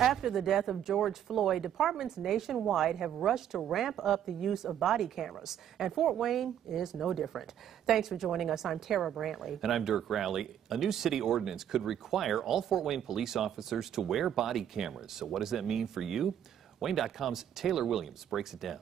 After the death of George Floyd, departments nationwide have rushed to ramp up the use of body cameras, and Fort Wayne is no different. Thanks for joining us. I'm Tara Brantley. And I'm Dirk Rowley. A new city ordinance could require all Fort Wayne police officers to wear body cameras. So what does that mean for you? WANE.com's Taylor Williams breaks it down.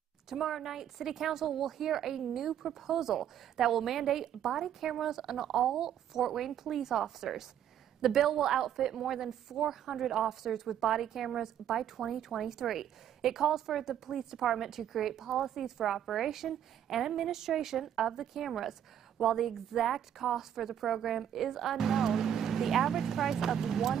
Tomorrow night, City Council will hear a new proposal that will mandate body cameras on all Fort Wayne police officers. The bill will outfit more than 400 officers with body cameras by 2023. It calls for the police department to create policies for operation and administration of the cameras. While the exact cost for the program is unknown, the average price of one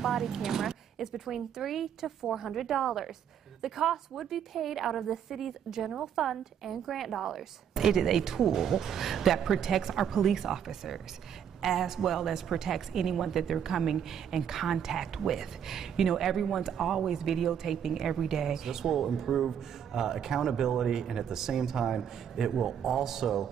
body camera is between three to four hundred dollars. The cost would be paid out of the city's general fund and grant dollars. It is a tool that protects our police officers as well as protects anyone that they're coming in contact with. You know, everyone's always videotaping every day. This will improve uh, accountability and at the same time it will also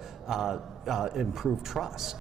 uh, uh, improve trust.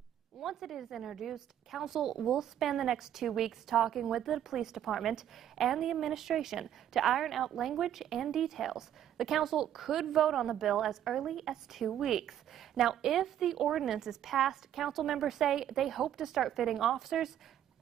Once it is introduced, Council will spend the next two weeks talking with the police department and the administration to iron out language and details. The Council could vote on the bill as early as two weeks. Now, if the ordinance is passed, Council members say they hope to start fitting officers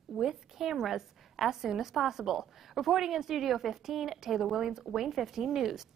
with cameras as soon as possible. Reporting in Studio 15, Taylor Williams, WANE 15 News.